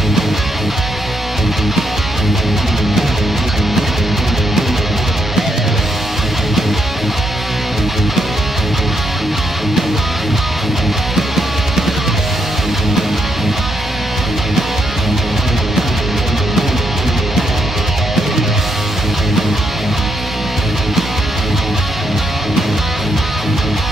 Thank you.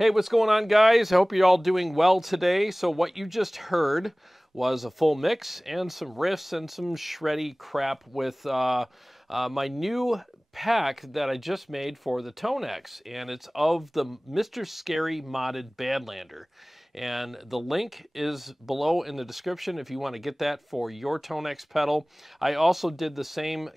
Hey, what's going on, guys? I hope you're all doing well today. So, what you just heard was a full mix and some riffs and some shreddy crap with uh, uh, my new pack that I just made for the Tonex, and it's of the Mr. Scary modded Badlander. And the link is below in the description if you want to get that for your Tonex pedal. I also did the same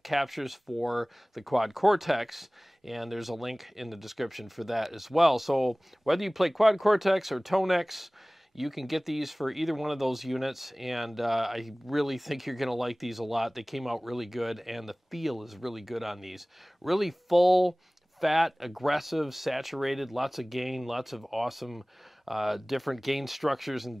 captures for the Quad Cortex and there's a link in the description for that as well. So whether you play Quad Cortex or Tonex, you can get these for either one of those units, and uh, I really think you're going to like these a lot. They came out really good, and the feel is really good on these. Really full, fat, aggressive, saturated, lots of gain, lots of awesome uh, different gain structures and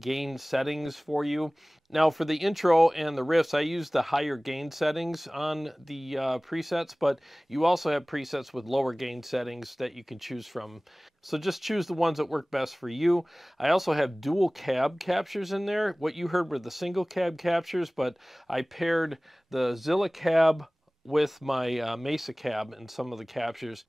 gain settings for you. Now for the intro and the riffs, I use the higher gain settings on the uh, presets, but you also have presets with lower gain settings that you can choose from. So just choose the ones that work best for you. I also have dual cab captures in there. What you heard were the single cab captures, but I paired the Zilla cab with my uh, Mesa cab and some of the captures.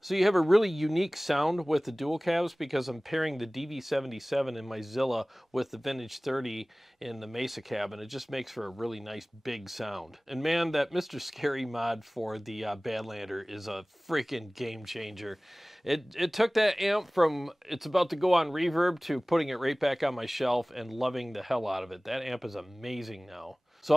So you have a really unique sound with the dual cabs because I'm pairing the DV77 in my Zilla with the Vintage 30 in the Mesa cab and it just makes for a really nice big sound. And man, that Mr. Scary mod for the uh, Badlander is a freaking game changer. It, it took that amp from it's about to go on reverb to putting it right back on my shelf and loving the hell out of it. That amp is amazing now. So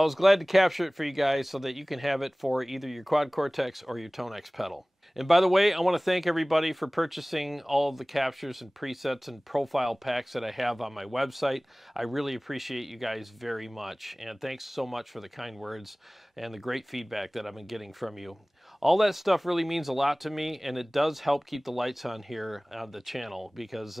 I was glad to capture it for you guys so that you can have it for either your Quad Cortex or your Tonex pedal. And by the way, I want to thank everybody for purchasing all of the captures and presets and profile packs that I have on my website. I really appreciate you guys very much. And thanks so much for the kind words and the great feedback that I've been getting from you. All that stuff really means a lot to me, and it does help keep the lights on here on the channel because,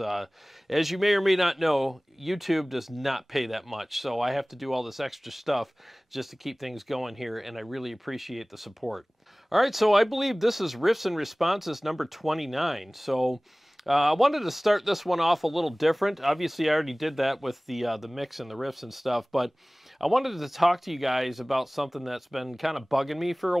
uh, as you may or may not know, YouTube does not pay that much. So I have to do all this extra stuff just to keep things going here, and I really appreciate the support. All right, so I believe this is Riffs and Responses number 29. So uh, I wanted to start this one off a little different. Obviously, I already did that with the uh, the mix and the riffs and stuff, but I wanted to talk to you guys about something that's been kind of bugging me for a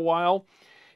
while.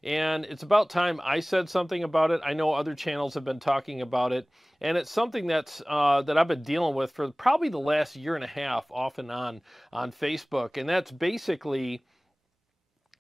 And it's about time I said something about it. I know other channels have been talking about it, and it's something that's uh, that I've been dealing with for probably the last year and a half, off and on on Facebook, and that's basically,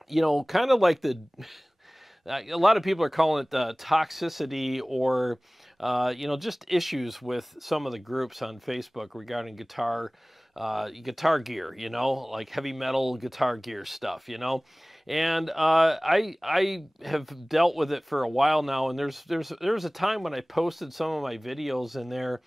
you know, kind of like the. a lot of people are calling it the toxicity or uh, you know just issues with some of the groups on Facebook regarding guitar uh, guitar gear, you know, like heavy metal guitar gear stuff, you know. And uh, I I have dealt with it for a while now, and there's there's there's a time when I posted some of my videos in there,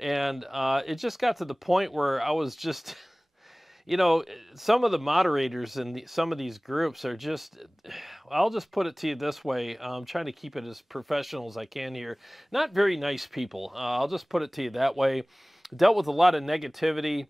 and uh, it just got to the point where I was just, you know, some of the moderators in the, some of these groups are just, I'll just put it to you this way, I'm trying to keep it as professional as I can here. Not very nice people. Uh, I'll just put it to you that way. Dealt with a lot of negativity,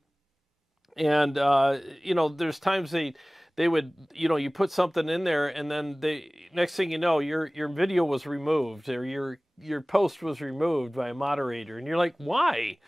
and uh, you know, there's times they they would you know you put something in there and then they next thing you know your your video was removed or your your post was removed by a moderator. And you're like why?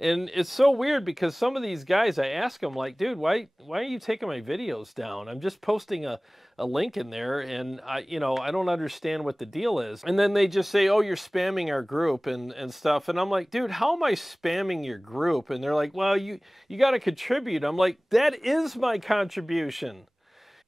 And it's so weird because some of these guys i ask them like dude why why are you taking my videos down? I'm just posting a, a link in there and i you know i don't understand what the deal is. And then they just say oh you're spamming our group and and stuff. And i'm like dude how am i spamming your group? And they're like well you you got to contribute. I'm like that is my contribution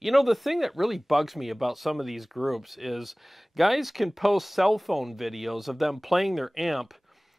you know, the thing that really bugs me about some of these groups is guys can post cell phone videos of them playing their amp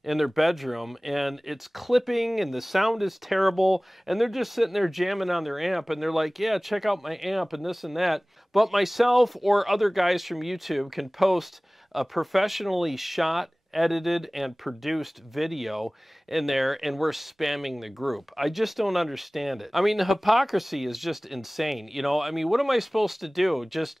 in their bedroom and it's clipping and the sound is terrible and they're just sitting there jamming on their amp and they're like, yeah, check out my amp and this and that. But myself or other guys from YouTube can post a professionally shot edited and produced video in there and we're spamming the group. I just don't understand it. I mean, the hypocrisy is just insane. You know, I mean, what am I supposed to do? Just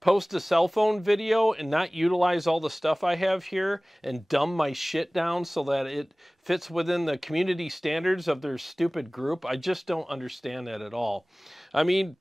post a cell phone video and not utilize all the stuff I have here and dumb my shit down so that it fits within the community standards of their stupid group? I just don't understand that at all. I mean,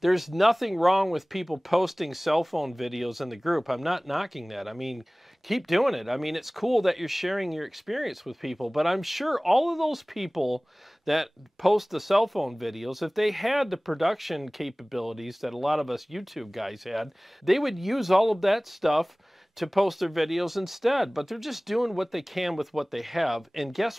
there's nothing wrong with people posting cell phone videos in the group. I'm not knocking that. I mean, keep doing it. I mean, it's cool that you're sharing your experience with people, but I'm sure all of those people that post the cell phone videos, if they had the production capabilities that a lot of us YouTube guys had, they would use all of that stuff to post their videos instead. But they're just doing what they can with what they have. And guess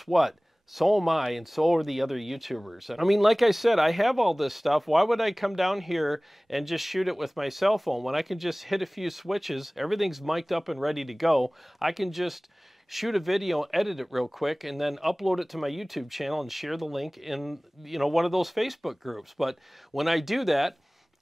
what? So am I, and so are the other YouTubers. I mean, like I said, I have all this stuff. Why would I come down here and just shoot it with my cell phone when I can just hit a few switches, everything's mic'd up and ready to go. I can just shoot a video, edit it real quick, and then upload it to my YouTube channel and share the link in, you know, one of those Facebook groups. But when I do that,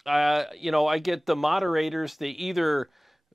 uh, you know, I get the moderators, they either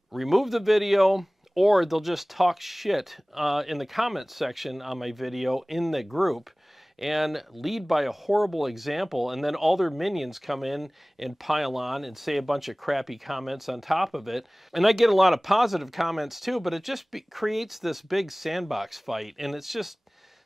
remove the video, or they'll just talk shit uh, in the comments section on my video in the group and lead by a horrible example and then all their minions come in and pile on and say a bunch of crappy comments on top of it and i get a lot of positive comments too but it just creates this big sandbox fight and it's just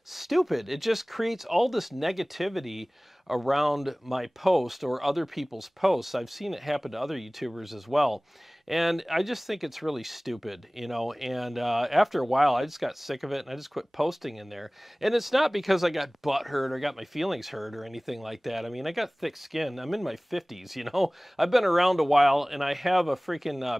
stupid it just creates all this negativity around my post or other people's posts. I've seen it happen to other YouTubers as well. And I just think it's really stupid, you know. And uh, after a while, I just got sick of it and I just quit posting in there. And it's not because I got butt hurt or got my feelings hurt or anything like that. I mean, I got thick skin. I'm in my 50s, you know. I've been around a while and I have a freaking uh,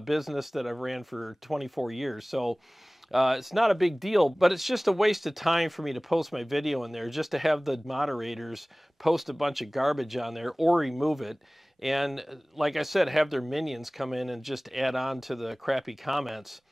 business that I've ran for 24 years. So, uh, it's not a big deal, but it's just a waste of time for me to post my video in there just to have the moderators post a bunch of garbage on there or remove it. And uh, like I said, have their minions come in and just add on to the crappy comments,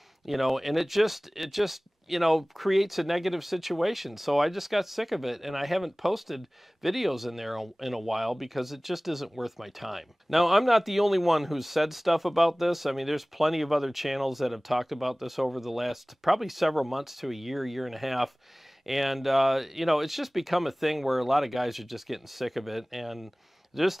you know, and it just, it just you know, creates a negative situation. So I just got sick of it and I haven't posted videos in there in a while because it just isn't worth my time. Now, I'm not the only one who's said stuff about this. I mean, there's plenty of other channels that have talked about this over the last probably several months to a year, year and a half. And, uh, you know, it's just become a thing where a lot of guys are just getting sick of it. And just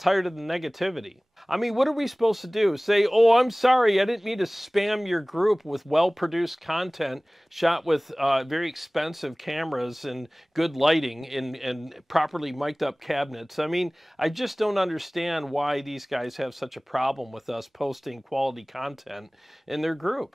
tired of the negativity. I mean, what are we supposed to do? Say, oh, I'm sorry, I didn't mean to spam your group with well-produced content shot with uh, very expensive cameras and good lighting and, and properly mic'd up cabinets. I mean, I just don't understand why these guys have such a problem with us posting quality content in their group.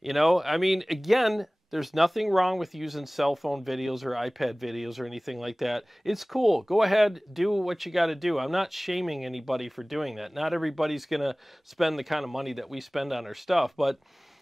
You know, I mean, again, there's nothing wrong with using cell phone videos or iPad videos or anything like that. It's cool. Go ahead, do what you got to do. I'm not shaming anybody for doing that. Not everybody's going to spend the kind of money that we spend on our stuff. But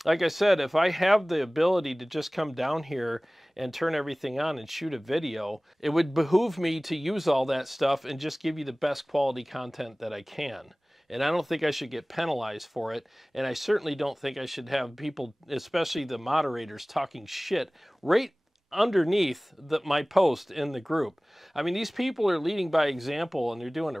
like I said, if I have the ability to just come down here and turn everything on and shoot a video, it would behoove me to use all that stuff and just give you the best quality content that I can and I don't think I should get penalized for it. And I certainly don't think I should have people, especially the moderators, talking shit right underneath the, my post in the group. I mean, these people are leading by example and they're doing a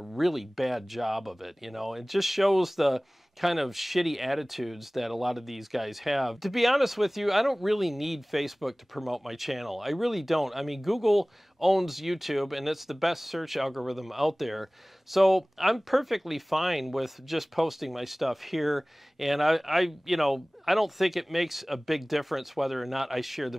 really bad job of it. You know, it just shows the kind of shitty attitudes that a lot of these guys have. To be honest with you, I don't really need Facebook to promote my channel. I really don't. I mean, Google owns YouTube and it's the best search algorithm out there. So I'm perfectly fine with just posting my stuff here. And I, I, you know, I don't think it makes a big difference whether or not I share the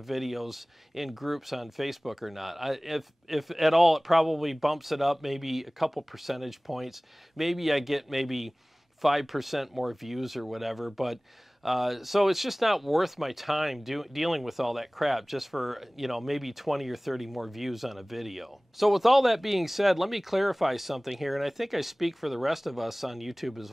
videos in groups on Facebook or not. I, if, if at all, it probably bumps it up maybe a couple percentage points. Maybe I get maybe 5% more views or whatever. But uh, so it's just not worth my time do, dealing with all that crap just for, you know, maybe 20 or 30 more views on a video. So with all that being said, let me clarify something here. And I think I speak for the rest of us on YouTube as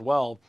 well.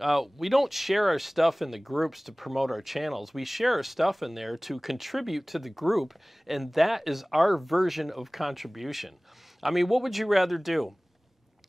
Uh, we don't share our stuff in the groups to promote our channels. We share our stuff in there to contribute to the group, and that is our version of contribution. I mean, what would you rather do?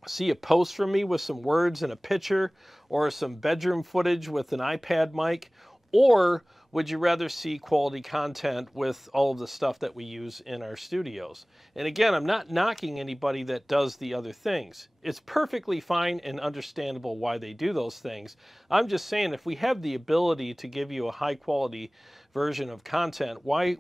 See a post from me with some words and a picture or some bedroom footage with an iPad mic? Or would you rather see quality content with all of the stuff that we use in our studios? And again, I'm not knocking anybody that does the other things. It's perfectly fine and understandable why they do those things. I'm just saying if we have the ability to give you a high quality version of content, why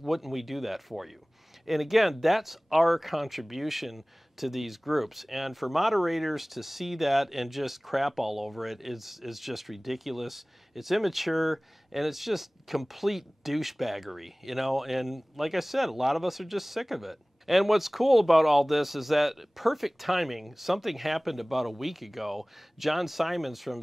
wouldn't we do that for you? And again, that's our contribution to these groups. And for moderators to see that and just crap all over it is, is just ridiculous. It's immature and it's just complete douchebaggery, you know. And like I said, a lot of us are just sick of it. And what's cool about all this is that perfect timing, something happened about a week ago. Jon Simons from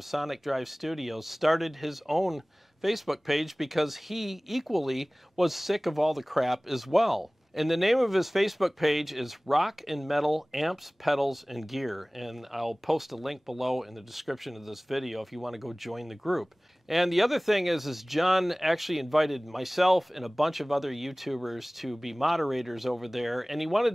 Sonic Drive Studios started his own Facebook page because he equally was sick of all the crap as well. And the name of his Facebook page is Rock and Metal Amps, Pedals, and Gear. And I'll post a link below in the description of this video if you want to go join the group. And the other thing is, is Jon actually invited myself and a bunch of other YouTubers to be moderators over there. And he wanted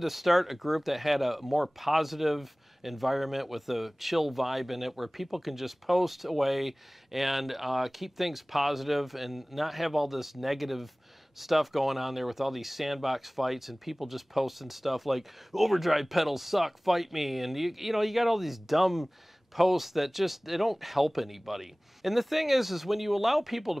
to start a group that had a more positive environment with a chill vibe in it where people can just post away and uh, keep things positive and not have all this negative stuff going on there with all these sandbox fights and people just posting stuff like overdrive pedals suck, fight me. And you, you know, you got all these dumb posts that just, they don't help anybody. And the thing is, is when you allow people to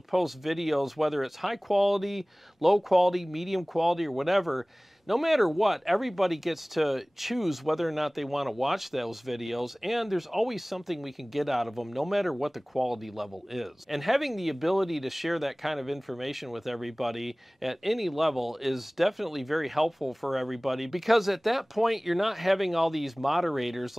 post videos, whether it's high quality, low quality, medium quality, or whatever, no matter what, everybody gets to choose whether or not they want to watch those videos, and there's always something we can get out of them, no matter what the quality level is. And having the ability to share that kind of information with everybody at any level is definitely very helpful for everybody because at that point, you're not having all these moderators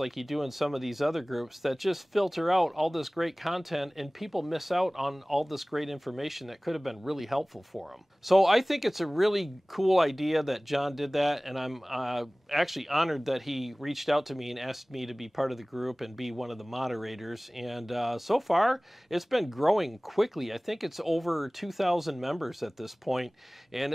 like you do in some of these other groups that just filter out all this great content and people miss out on all this great information that could have been really helpful for them. So I think it's a really cool idea that Jon did that, and I'm uh, actually honored that he reached out to me and asked me to be part of the group and be one of the moderators. And uh, so far, it's been growing quickly. I think it's over 2,000 members at this point, and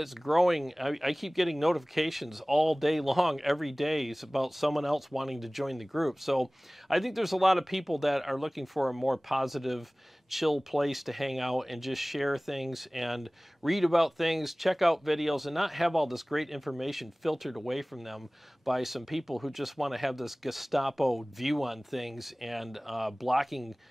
it's growing. I, I keep getting notifications all day long, every day, about someone else wanting to join the group. So I think there's a lot of people that are looking for a more positive chill place to hang out and just share things and read about things, check out videos, and not have all this great information filtered away from them by some people who just want to have this Gestapo view on things and uh, blocking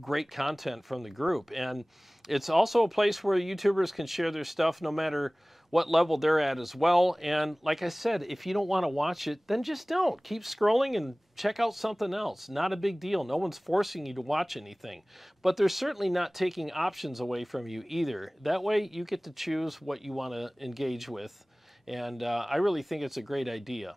great content from the group. And it's also a place where YouTubers can share their stuff no matter what level they're at as well. And like I said, if you don't want to watch it, then just don't. Keep scrolling and check out something else. Not a big deal. No one's forcing you to watch anything. But they're certainly not taking options away from you either. That way you get to choose what you want to engage with. And uh, I really think it's a great idea.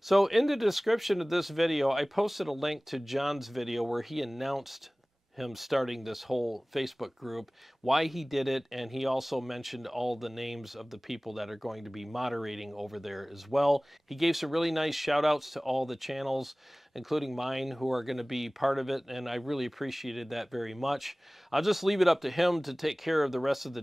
So in the description of this video, I posted a link to Jon's video where he announced him starting this whole Facebook group, why he did it, and he also mentioned all the names of the people that are going to be moderating over there as well. He gave some really nice shout outs to all the channels including mine, who are going to be part of it, and I really appreciated that very much. I'll just leave it up to him to take care of the rest of the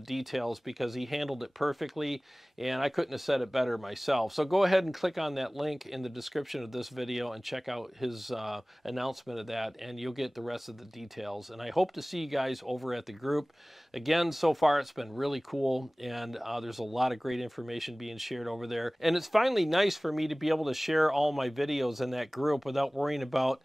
details because he handled it perfectly, and I couldn't have said it better myself. So go ahead and click on that link in the description of this video and check out his uh, announcement of that, and you'll get the rest of the details. And I hope to see you guys over at the group. Again, so far it's been really cool, and uh, there's a lot of great information being shared over there. And it's finally nice for me to be able to share all my videos in that group without worrying about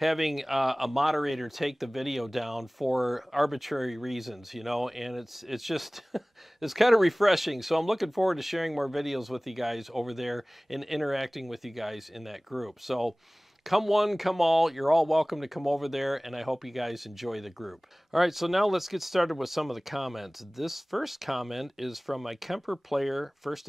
having uh, a moderator take the video down for arbitrary reasons, you know, and it's it's just it's kind of refreshing. So I'm looking forward to sharing more videos with you guys over there and interacting with you guys in that group. So come one, come all. You're all welcome to come over there, and I hope you guys enjoy the group. All right, so now let's get started with some of the comments. This first comment is from my Kemper Player First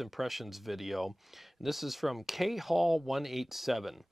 Impressions video. And this is from K Hall 187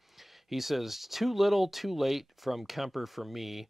he says, Too little, too late from Kemper for me.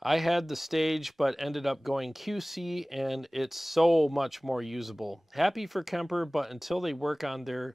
I had the stage, but ended up going QC, and it's so much more usable. Happy for Kemper, but until they work on their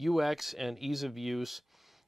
UX and ease of use,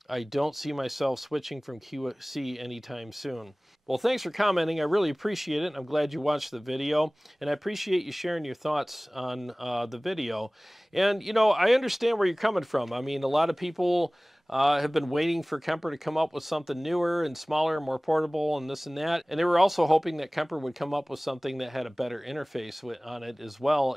I don't see myself switching from QC anytime soon. Well, thanks for commenting. I really appreciate it. I'm glad you watched the video, and I appreciate you sharing your thoughts on uh, the video. And, you know, I understand where you're coming from. I mean, a lot of people uh, have been waiting for Kemper to come up with something newer and smaller and more portable and this and that. And they were also hoping that Kemper would come up with something that had a better interface with, on it as well.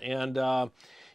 And, uh,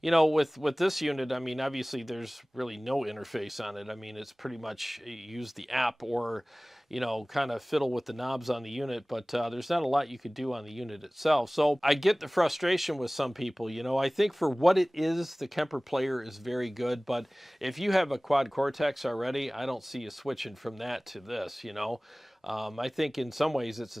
you know, with, with this unit, I mean, obviously there's really no interface on it. I mean, it's pretty much use the app or you know, kind of fiddle with the knobs on the unit, but uh, there's not a lot you could do on the unit itself. So I get the frustration with some people, you know, I think for what it is, the Kemper player is very good, but if you have a quad Cortex already, I don't see you switching from that to this, you know. Um, I think in some ways it's a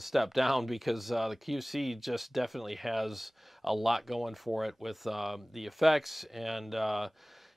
step down because uh, the QC just definitely has a lot going for it with um, the effects and uh,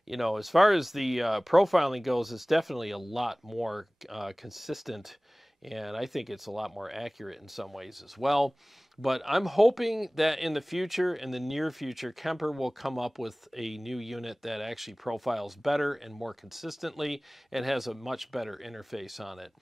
you know, as far as the uh, profiling goes, it's definitely a lot more uh, consistent, and I think it's a lot more accurate in some ways as well. But I'm hoping that in the future, in the near future, Kemper will come up with a new unit that actually profiles better and more consistently and has a much better interface on it.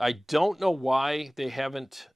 I don't know why they haven't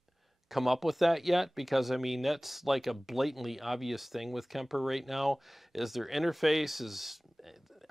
come up with that yet because I mean that's like a blatantly obvious thing with Kemper right now is their interface is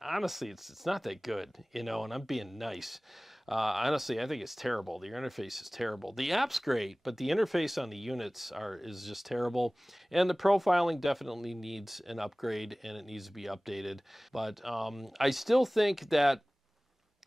honestly, it's it's not that good, you know. And I'm being nice. Uh, honestly, I think it's terrible. The interface is terrible. The app's great, but the interface on the units are is just terrible. And the profiling definitely needs an upgrade and it needs to be updated. But um, I still think that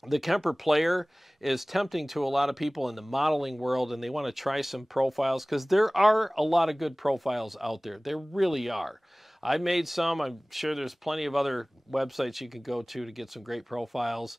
the Kemper player is tempting to a lot of people in the modeling world and they want to try some profiles because there are a lot of good profiles out there. There really are. I made some. I'm sure there's plenty of other websites you can go to to get some great profiles.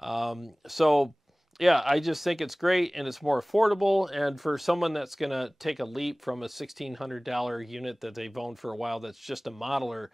Um, so yeah, I just think it's great and it's more affordable. And for someone that's going to take a leap from a $1,600 unit that they've owned for a while that's just a modeler,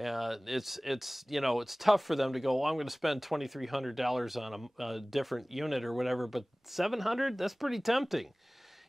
uh, it's it's you know it's tough for them to go. Well, I'm going to spend twenty three hundred dollars on a, a, different unit or whatever, but seven hundred that's pretty tempting,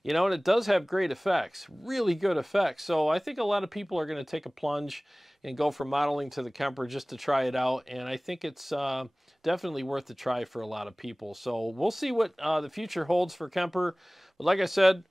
you know. And it does have great effects, really good effects. So I think a lot of people are going to take a plunge and go from modeling to the Kemper just to try it out. And I think it's uh, definitely worth the try for a lot of people. So we'll see what uh, the future holds for Kemper. But like I said,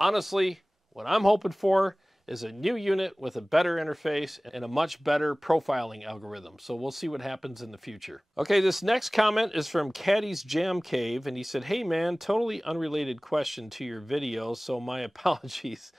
honestly, what I'm hoping for is a new unit with a better interface and a much better profiling algorithm. So we'll see what happens in the future. Okay, this next comment is from Caddy's Jam Cave, and he said, Hey man, totally unrelated question to your video, so my apologies.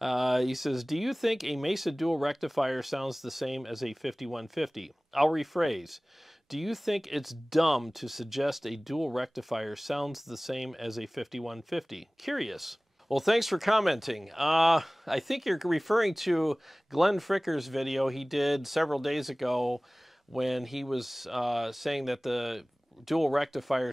Uh, he says, Do you think a Mesa dual rectifier sounds the same as a 5150? I'll rephrase. Do you think it's dumb to suggest a dual rectifier sounds the same as a 5150? Curious. Well, thanks for commenting. Uh, I think you're referring to Glenn Fricker's video he did several days ago when he was uh, saying that the dual rectifier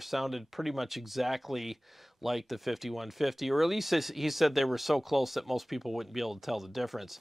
sounded pretty much exactly like the 5150, or at least he said they were so close that most people wouldn't be able to tell the difference.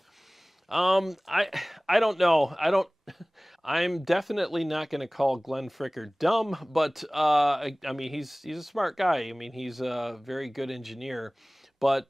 Um, I I don't know. I don't. I'm definitely not going to call Glenn Fricker dumb, but uh, I, I, mean he's he's a smart guy. I mean he's a very good engineer, but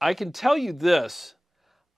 I can tell you this.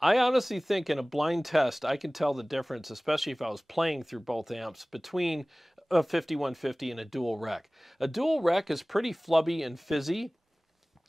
I honestly think in a blind test I can tell the difference, especially if I was playing through both amps, between a 5150 and a dual rec. A dual rec is pretty flubby and fizzy.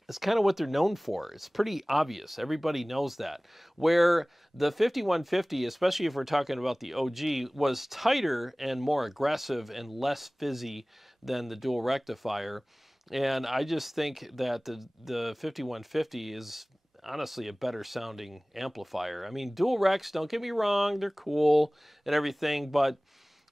It's kind of what they're known for. It's pretty obvious. Everybody knows that. Where the 5150, especially if we're talking about the OG, was tighter and more aggressive and less fizzy than the dual rectifier. And I just think that the, the 5150 is honestly a better sounding amplifier. I mean, dual recs, don't get me wrong, they're cool and everything, but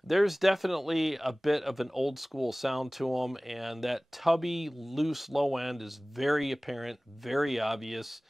there's definitely a bit of an old school sound to them and that tubby loose low end is very apparent very obvious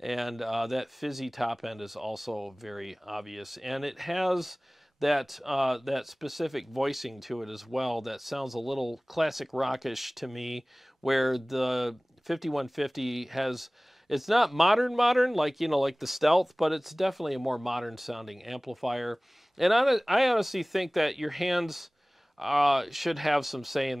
and uh, that fizzy top end is also very obvious and it has that uh, that specific voicing to it as well that sounds a little classic rockish to me where the 5150 has it's not modern modern like you know like the stealth but it's definitely a more modern sounding amplifier and I, I honestly think that your hands uh, should have some say in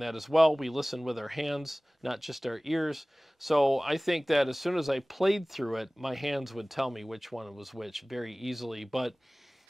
that as well. We listen with our hands, not just our ears. So I think that as soon as I played through it, my hands would tell me which one was which very easily. But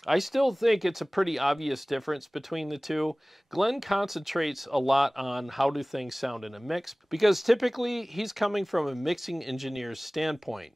I still think it's a pretty obvious difference between the two. Glenn concentrates a lot on how do things sound in a mix because typically he's coming from a mixing engineer's standpoint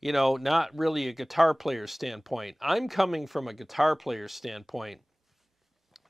you know, not really a guitar player's standpoint. I'm coming from a guitar player's standpoint.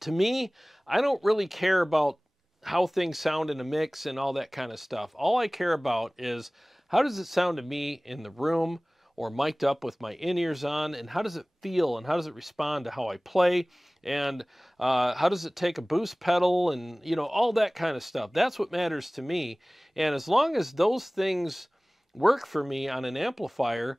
To me, I don't really care about how things sound in a mix and all that kind of stuff. All I care about is how does it sound to me in the room or mic'd up with my in-ears on and how does it feel and how does it respond to how I play and uh, how does it take a boost pedal and you know all that kind of stuff. That's what matters to me. And as long as those things work for me on an amplifier,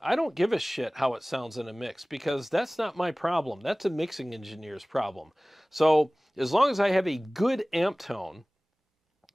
I don't give a shit how it sounds in a mix because that's not my problem. That's a mixing engineer's problem. So as long as I have a good amp tone,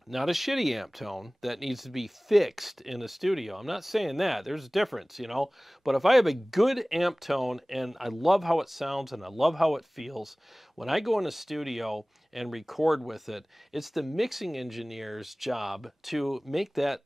not a shitty amp tone that needs to be fixed in a studio. I'm not saying that. There's a difference, you know. But if I have a good amp tone and I love how it sounds and I love how it feels, when I go in a studio and record with it, it's the mixing engineer's job to make that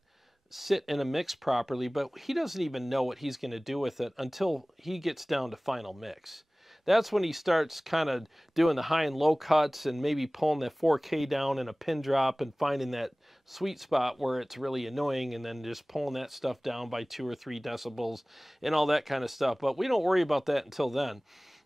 sit in a mix properly, but he doesn't even know what he's going to do with it until he gets down to final mix. That's when he starts kind of doing the high and low cuts and maybe pulling that 4K down in a pin drop and finding that sweet spot where it's really annoying and then just pulling that stuff down by two or three decibels and all that kind of stuff. But we don't worry about that until then.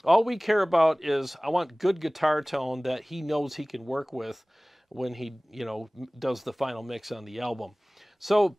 All we care about is I want good guitar tone that he knows he can work with when he, you know, does the final mix on the album. So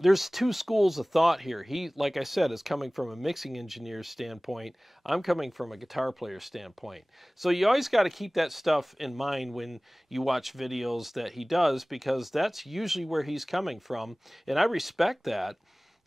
there's two schools of thought here. He, like I said, is coming from a mixing engineer's standpoint. I'm coming from a guitar player's standpoint. So you always got to keep that stuff in mind when you watch videos that he does because that's usually where he's coming from. And I respect that.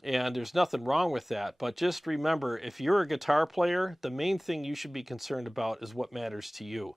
And there's nothing wrong with that. But just remember, if you're a guitar player, the main thing you should be concerned about is what matters to you.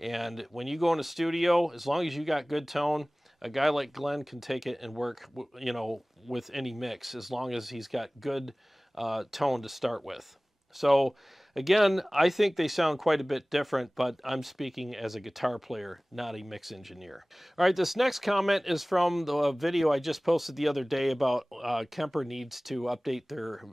And when you go in a studio, as long as you got good tone, a guy like Glenn can take it and work, you know, with any mix as long as he's got good uh, tone to start with. So again, I think they sound quite a bit different, but I'm speaking as a guitar player, not a mix engineer. All right, this next comment is from the video I just posted the other day about uh, Kemper needs to update their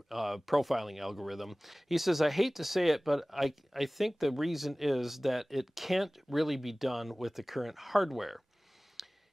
uh, profiling algorithm. He says, I hate to say it, but I, I think the reason is that it can't really be done with the current hardware.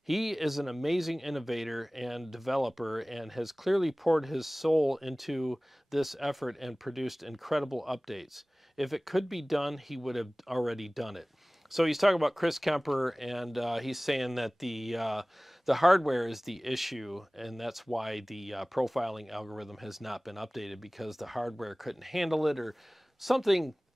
He is an amazing innovator and developer and has clearly poured his soul into this effort and produced incredible updates. If it could be done, he would have already done it. So he's talking about Chris Kemper, and uh, he's saying that the uh, the hardware is the issue, and that's why the uh, profiling algorithm has not been updated because the hardware couldn't handle it or something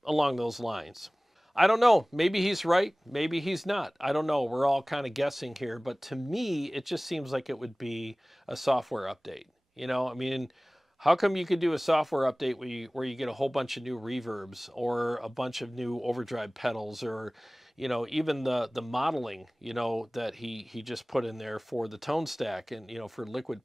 along those lines. I don't know. Maybe he's right. Maybe he's not. I don't know. We're all kind of guessing here. But to me, it just seems like it would be a software update. You know, I mean, how come you could do a software update where you, where you get a whole bunch of new reverbs or a bunch of new overdrive pedals or, you know, even the, the modeling, you know, that he, he just put in there for the tone stack and, you know, for liquid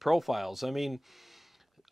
profiles. I mean,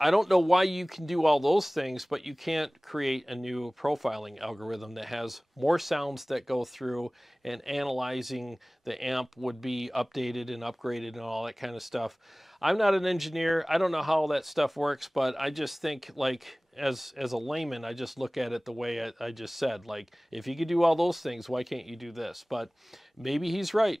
I don't know why you can do all those things, but you can't create a new profiling algorithm that has more sounds that go through and analyzing the amp would be updated and upgraded and all that kind of stuff. I'm not an engineer. I don't know how all that stuff works, but I just think like as as a layman, I just look at it the way I, I just said. Like if you could do all those things, why can't you do this? But maybe he's right.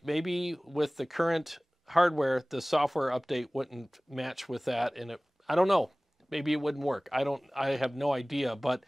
Maybe with the current hardware, the software update wouldn't match with that and it I don't know. Maybe it wouldn't work. I don't. I have no idea. But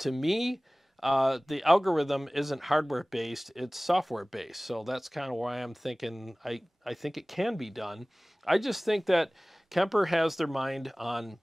to me, uh, the algorithm isn't hardware based; it's software based. So that's kind of why I'm thinking. I I think it can be done. I just think that Kemper has their mind on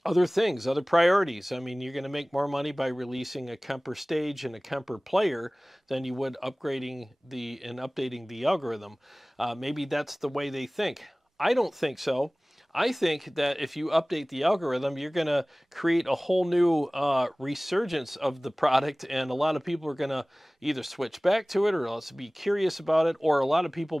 other things, other priorities. I mean, you're going to make more money by releasing a Kemper stage and a Kemper player than you would upgrading the and updating the algorithm. Uh, maybe that's the way they think. I don't think so. I think that if you update the algorithm, you're going to create a whole new uh, resurgence of the product, and a lot of people are going to either switch back to it or else be curious about it, or a lot of people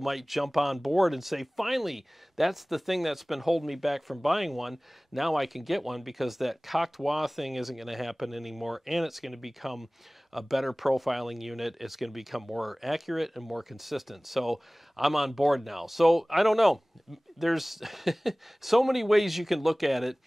might jump on board and say, finally, that's the thing that's been holding me back from buying one. Now I can get one because that cocked wah thing isn't going to happen anymore, and it's going to become a better profiling unit. It's going to become more accurate and more consistent. So I'm on board now. So I don't know. There's so many ways you can look at it.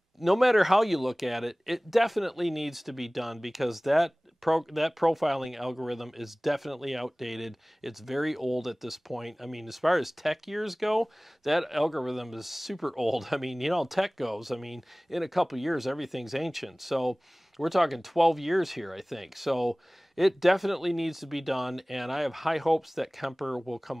No matter how you look at it, it definitely needs to be done because that pro, that profiling algorithm is definitely outdated. It's very old at this point. I mean, as far as tech years go, that algorithm is super old. I mean, you know, tech goes. I mean, in a couple years, everything's ancient. So we're talking 12 years here, I think. So it definitely needs to be done, and I have high hopes that Kemper will come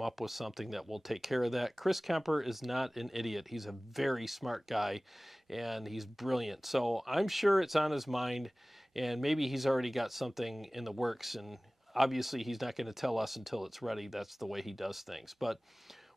up with something that will take care of that. Chris Kemper is not an idiot. He's a very smart guy, and he's brilliant. So I'm sure it's on his mind, and maybe he's already got something in the works, and obviously he's not going to tell us until it's ready. That's the way he does things. But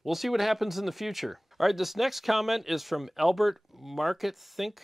we'll see what happens in the future. All right, this next comment is from Albert Market Think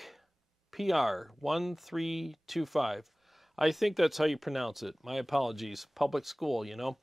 PR 1325. I think that's how you pronounce it. My apologies. Public school, you know.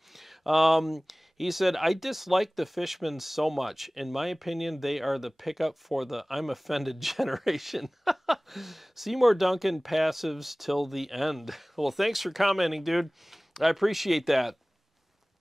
Um, he said, I dislike the Fishmans so much. In my opinion, they are the pickup for the I'm offended generation. Seymour Duncan passives till the end. Well, thanks for commenting, dude. I appreciate that.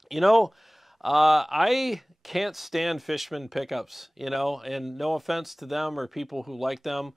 You know, uh, I can't stand Fishman pickups, you know, and no offense to them or people who like them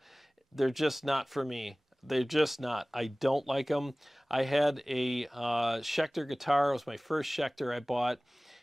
they're just not for me. They're just not. I don't like them. I had a uh, Schecter guitar. It was my first Schecter I bought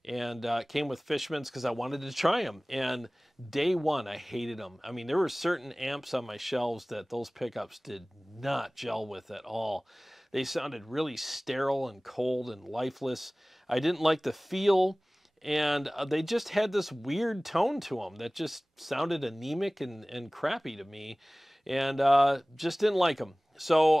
and uh, came with Fishmans because I wanted to try them. And day one, I hated them. I mean, there were certain amps on my shelves that those pickups did not gel with at all. They sounded really sterile and cold and lifeless. I didn't like the feel, and uh, they just had this weird tone to them that just sounded anemic and, and crappy to me and uh, just didn't like them. So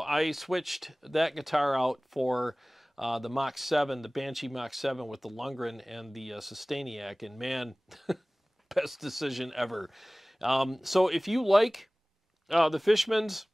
I switched that guitar out for uh, the Mach 7, the Banshee Mach 7 with the Lundgren and the uh, Sustainiac, and man, best decision ever. Um, so if you like Uh, the Fishmans,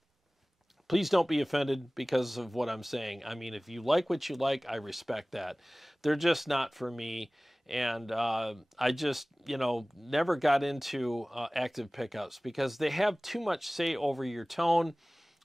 please don't be offended because of what I'm saying. I mean, if you like what you like, I respect that. They're just not for me. And uh, I just, you know, never got into uh, active pickups because they have too much say over your tone.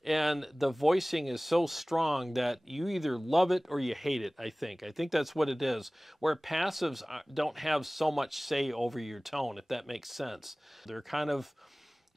And the voicing is so strong that you either love it or you hate it, I think. I think that's what it is. Where passives uh, don't have so much say over your tone, if that makes sense. They're kind of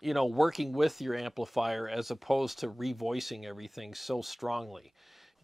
you know, working with your amplifier as opposed to revoicing everything so strongly.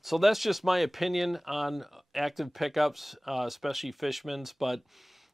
So that's just my opinion on active pickups, uh, especially Fishmans. But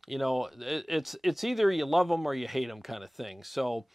you know, it, it's it's either you love them or you hate them kind of thing. So,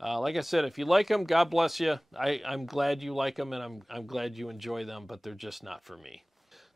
uh, like I said, if you like them, God bless you. I, I'm glad you like them, and I'm I'm glad you enjoy them. But they're just not for me.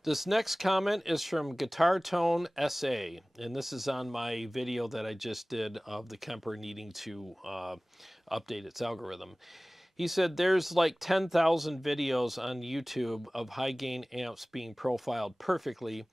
This next comment is from Guitar Tone SA, and this is on my video that I just did of the Kemper needing to uh, update its algorithm. He said there's like 10,000 videos on YouTube of high gain amps being profiled perfectly,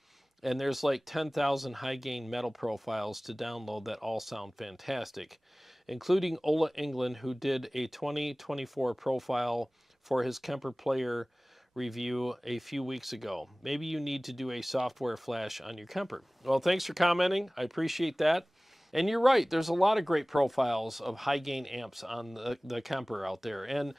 and there's like 10,000 high gain metal profiles to download that all sound fantastic, including Ola Englund, who did a 2024 profile for his Kemper player review a few weeks ago. Maybe you need to do a software flash on your Kemper. Well, thanks for commenting. I appreciate that. And you're right, there's a lot of great profiles of high gain amps on the, the Kemper out there. And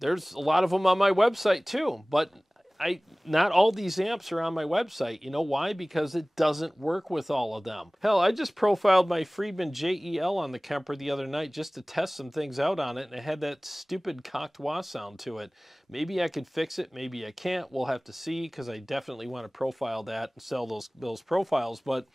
there's a lot of them on my website too. But I not all these amps are on my website. You know why? Because it doesn't work with all of them. Hell, I just profiled my Friedman JEL on the Kemper the other night just to test some things out on it, and it had that stupid cocked wah sound to it. Maybe I can fix it, maybe I can't. We'll have to see because I definitely want to profile that and sell those those profiles. But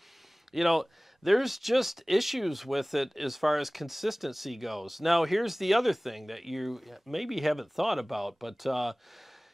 you know, there's just issues with it as far as consistency goes. Now, here's the other thing that you maybe haven't thought about, but uh,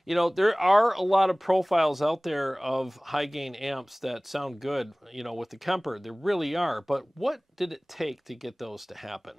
you know, there are a lot of profiles out there of high gain amps that sound good, you know, with the Kemper. There really are. But what did it take to get those to happen?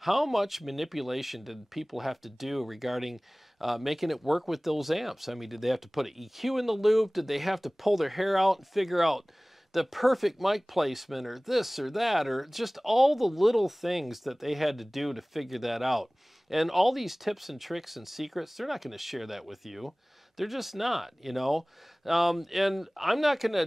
How much manipulation did people have to do regarding uh, making it work with those amps? I mean, did they have to put an EQ in the loop? Did they have to pull their hair out and figure out the perfect mic placement or this or that or just all the little things that they had to do to figure that out? And all these tips and tricks and secrets, they're not going to share that with you. They're just not, you know. Um, and I'm not going to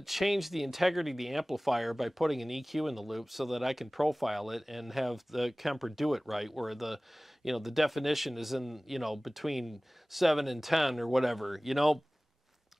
change the integrity of the amplifier by putting an EQ in the loop so that I can profile it and have the Kemper do it right, where the, you know, the definition is in, you know, between seven and ten or whatever. You know,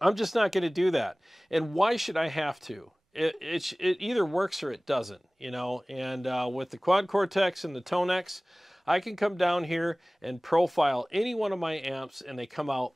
I'm just not going to do that. And why should I have to? It, it, it either works or it doesn't, you know. And uh, with the Quad Cortex and the Tonex, I can come down here and profile any one of my amps and they come out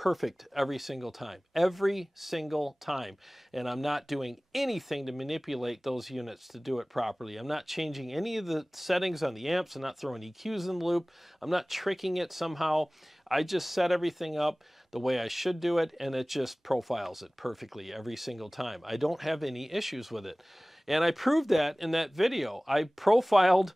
perfect every single time. Every single time. And I'm not doing anything to manipulate those units to do it properly. I'm not changing any of the settings on the amps. I'm not throwing EQs in the loop. I'm not tricking it somehow. I just set everything up the way I should do it and it just profiles it perfectly every single time. I don't have any issues with it. And I proved that in that video. I profiled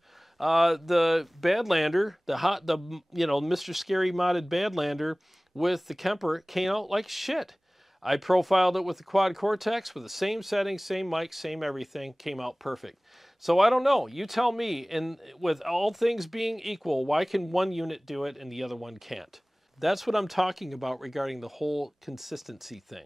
uh, the Badlander, the hot, the you know Mr. Scary modded Badlander with the Kemper came out like shit. I profiled it with the Quad Cortex with the same settings, same mic, same everything, came out perfect. So I don't know. You tell me. And with all things being equal, why can one unit do it and the other one can't? That's what I'm talking about regarding the whole consistency thing.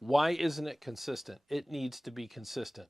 Why isn't it consistent? It needs to be consistent.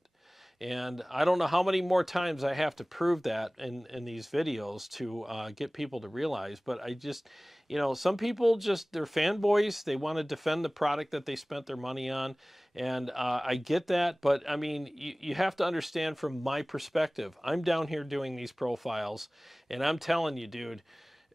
And I don't know how many more times I have to prove that in, in these videos to uh, get people to realize, but I just, you know, some people just, they're fanboys. They want to defend the product that they spent their money on. And uh, I get that, but I mean, you, you have to understand from my perspective, I'm down here doing these profiles and I'm telling you, dude,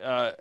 uh,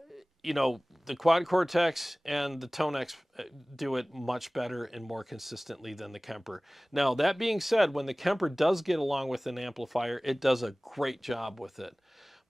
you know, the quad cortex and the Tonex uh, do it much better and more consistently than the Kemper. Now, that being said, when the Kemper does get along with an amplifier, it does a great job with it.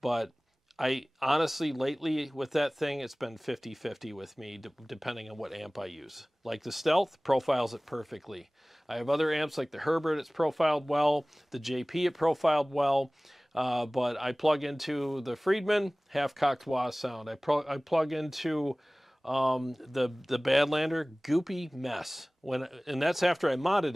But I honestly, lately with that thing, it's been 50-50 with me, depending on what amp I use. Like the Stealth profiles it perfectly. I have other amps like the Herbert, it's profiled well. The JP, it profiled well. Uh, but I plug into the Friedman half-cocked wah sound. I, I plug into um, the the Badlander goopy mess. When and that's after I modded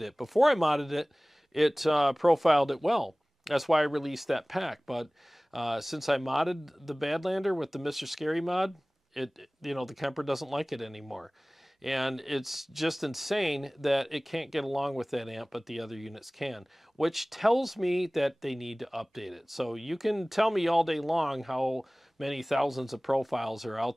it. Before I modded it, it uh, profiled it well. That's why I released that pack. But Uh, since I modded the Badlander with the Mr. Scary mod, it you know the Kemper doesn't like it anymore. And it's just insane that it can't get along with that amp, but the other units can, which tells me that they need to update it. So you can tell me all day long how many thousands of profiles are out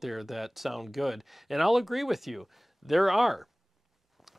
there that sound good. And I'll agree with you, there are.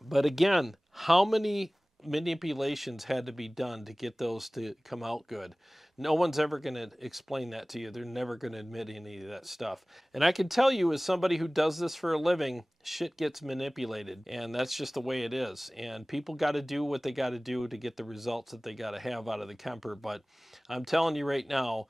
But again, how many manipulations had to be done to get those to come out good? No one's ever going to explain that to you. They're never going to admit any of that stuff. And I can tell you, as somebody who does this for a living, shit gets manipulated. And that's just the way it is. And people got to do what they got to do to get the results that they got to have out of the Kemper. But I'm telling you right now,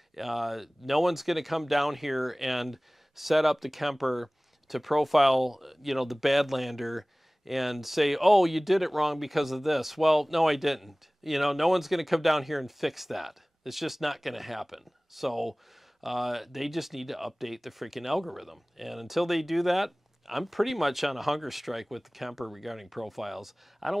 uh, no one's going to come down here and set up the Kemper to profile, you know, the Badlander and say, oh, you did it wrong because of this. Well, no, I didn't. You know, no one's going to come down here and fix that. It's just not going to happen. So uh, they just need to update the freaking algorithm. And until they do that, I'm pretty much on a hunger strike with the Kemper regarding profiles. I don't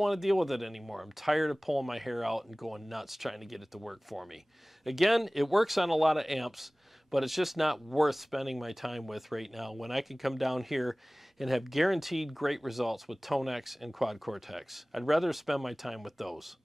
want to deal with it anymore. I'm tired of pulling my hair out and going nuts trying to get it to work for me. Again, it works on a lot of amps, but it's just not worth spending my time with right now when I can come down here and have guaranteed great results with Tonex and Quad Cortex. I'd rather spend my time with those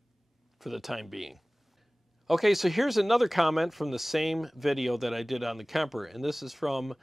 for the time being. Okay, so here's another comment from the same video that I did on the Kemper, and this is from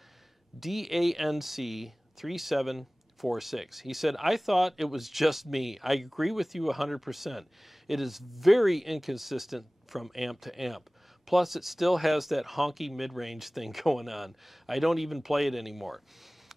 DANC 3746. He said, I thought it was just me. I agree with you 100%. It is very inconsistent from amp to amp. Plus, it still has that honky mid-range thing going on. I don't even play it anymore.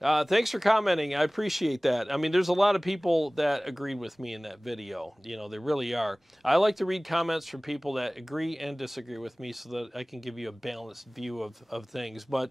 Uh, thanks for commenting. I appreciate that. I mean, there's a lot of people that agreed with me in that video. You know, they really are. I like to read comments from people that agree and disagree with me so that I can give you a balanced view of, of things. But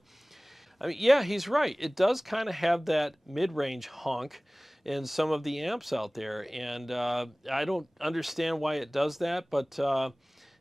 I mean, yeah, he's right. It does kind of have that mid-range honk in some of the amps out there, and uh, I don't understand why it does that, but uh,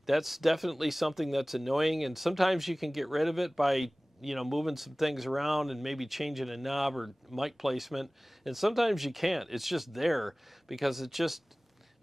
that's definitely something that's annoying. And sometimes you can get rid of it by you know moving some things around and maybe changing a knob or mic placement, and sometimes you can't. It's just there because it just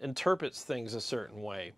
interprets things a certain way.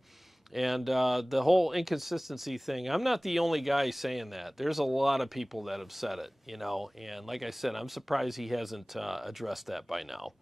And uh, the whole inconsistency thing, I'm not the only guy saying that. There's a lot of people that have said it, you know. And like I said, I'm surprised he hasn't uh, addressed that by now.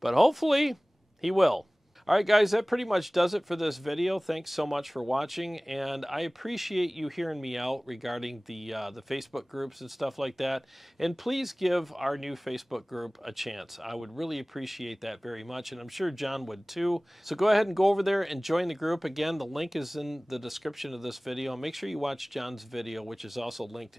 But hopefully he will. All right, guys, that pretty much does it for this video. Thanks so much for watching, and I appreciate you hearing me out regarding the uh, the Facebook groups and stuff like that. And please give our new Facebook group a chance. I would really appreciate that very much, and I'm sure Jon would too. So go ahead and go over there and join the group. Again, the link is in the description of this video. Make sure you watch Jon's video, which is also linked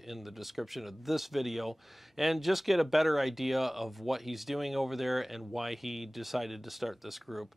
in the description of this video, and just get a better idea of what he's doing over there and why he decided to start this group.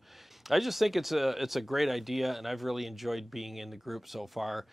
I just think it's a it's a great idea, and I've really enjoyed being in the group so far.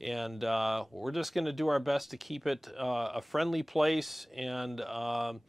And uh, we're just going to do our best to keep it uh, a friendly place and um,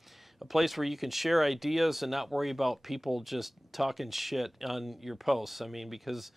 a place where you can share ideas and not worry about people just talking shit on your posts. I mean, because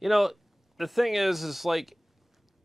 you know the thing is, is like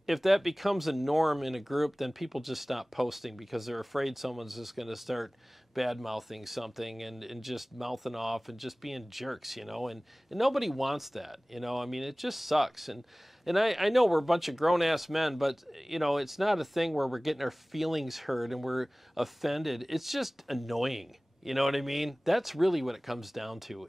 if that becomes a norm in a group, then people just stop posting because they're afraid someone's just going to start bad mouthing something and, and just mouthing off and just being jerks, you know, and, and nobody wants that, you know, I mean, it just sucks. And, and I, I know we're a bunch of grown ass men, but you know, it's not a thing where we're getting our feelings hurt and we're offended. It's just annoying. You know what I mean? That's really what it comes down to.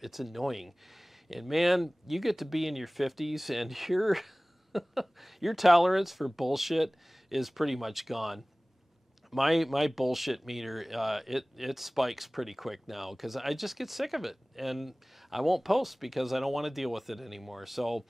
It's annoying. And man, you get to be in your 50s and your your tolerance for bullshit is pretty much gone my my bullshit meter uh, it it spikes pretty quick now because I just get sick of it and I won't post because I don't want to deal with it anymore. So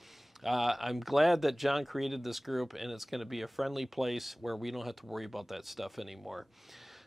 uh, I'm glad that Jon created this group and it's going to be a friendly place where we don't have to worry about that stuff anymore.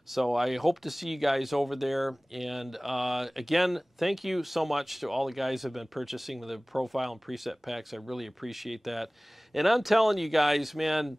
So I hope to see you guys over there. And uh, again, thank you so much to all the guys who have been purchasing the profile and preset packs. I really appreciate that. And I'm telling you guys, man,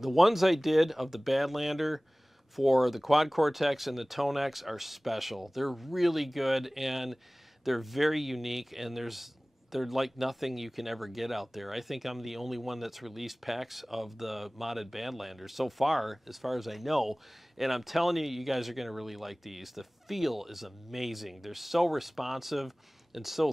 the ones I did of the Badlander for the Quad Cortex and the Tonex are special. They're really good and they're very unique and there's they're like nothing you can ever get out there. I think I'm the only one that's released packs of the modded Badlanders so far, as far as I know. And I'm telling you, you guys are going to really like these. The feel is amazing. They're so responsive. and so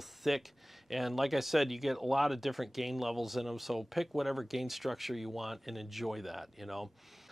thick. And like I said, you get a lot of different gain levels in them. So pick whatever gain structure you want and enjoy that, you know.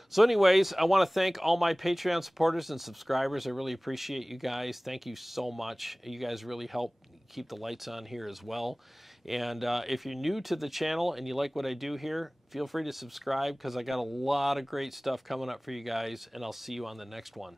So anyways, I want to thank all my Patreon supporters and subscribers. I really appreciate you guys. Thank you so much. You guys really help keep the lights on here as well. And uh, if you're new to the channel and you like what I do here, feel free to subscribe because I got a lot of great stuff coming up for you guys, and I'll see you on the next one.